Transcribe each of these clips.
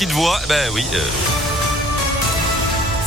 petite voix. Ben oui. euh,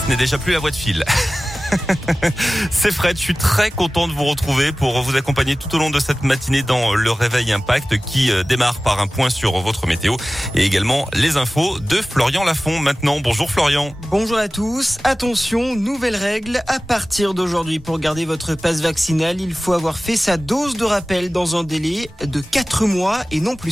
Ce n'est déjà plus la voix de fil. C'est Fred, je suis très content de vous retrouver pour vous accompagner tout au long de cette matinée dans le Réveil Impact qui euh, démarre par un point sur votre météo et également les infos de Florian Lafont maintenant. Bonjour Florian. Bonjour à tous. Attention, nouvelle règle. À partir d'aujourd'hui, pour garder votre passe vaccinal, il faut avoir fait sa dose de rappel dans un délai de 4 mois et non plus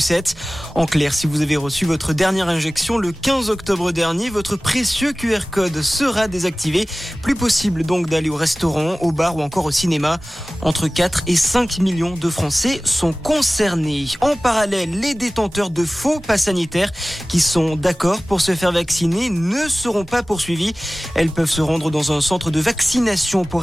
7. En clair, si vous avez reçu votre dernière injection le 15 octobre dernier, votre précieux QR code sera désactivé. Plus possible d'aller au restaurant, au bar ou encore au cinéma. Entre 4 et 5 millions de Français sont concernés. En parallèle, les détenteurs de faux pas sanitaires qui sont d'accord pour se faire vacciner ne seront pas poursuivis. Elles peuvent se rendre dans un centre de vaccination pour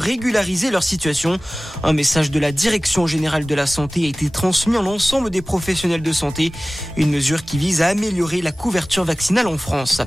régulariser leur situation. Un message de la Direction générale de la santé a été transmis à l'ensemble des professionnels de santé. Une mesure qui vise à améliorer la couverture vaccinale en France.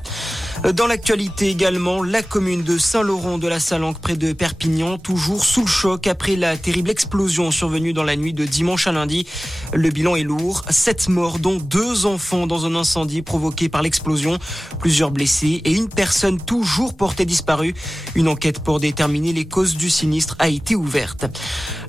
Dans l'actualité également, la commune de Saint-Laurent de la Salanque de Perpignan, toujours sous le choc après la terrible explosion survenue dans la nuit de dimanche à lundi. Le bilan est lourd. Sept morts, dont deux enfants dans un incendie provoqué par l'explosion. Plusieurs blessés et une personne toujours portée disparue. Une enquête pour déterminer les causes du sinistre a été ouverte.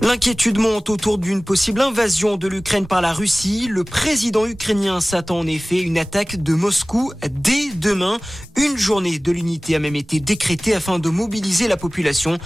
L'inquiétude monte autour d'une possible invasion de l'Ukraine par la Russie. Le président ukrainien s'attend en effet une attaque de Moscou dès demain. Une journée de l'unité a même été décrétée afin de mobiliser la population.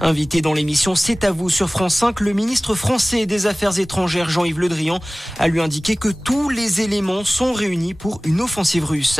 Invité dans l'émission C'est à vous sur France 5, le ministre français des Affaires étrangères Jean-Yves Le Drian a lui indiqué que tous les éléments sont réunis pour une offensive russe.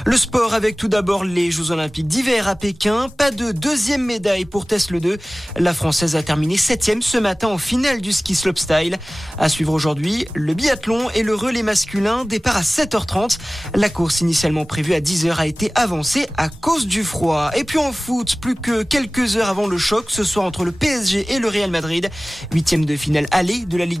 Le sport avec tout d'abord les Jeux Olympiques d'hiver à Pékin. Pas de deuxième médaille pour Tesla 2. La Française a terminé septième ce matin en finale du ski slopestyle. À suivre aujourd'hui, le biathlon et le relais masculin. Départ à 7h30. La course initialement prévue à 10h a été avancée à cause du froid. Et puis en foot, plus que quelques heures avant le choc, ce soir entre le PSG et le Real Madrid. Huitième de finale aller de la Ligue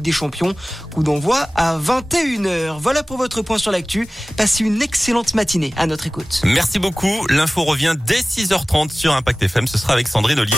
des Champions. Coup d'envoi à 21h. Voilà pour votre point sur l'actu. Passez une excellente matinée à notre écoute. Merci beaucoup. L'info revient dès 6h30 sur Impact FM. Ce sera avec Sandrine Ollier.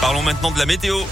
Parlons maintenant de la météo.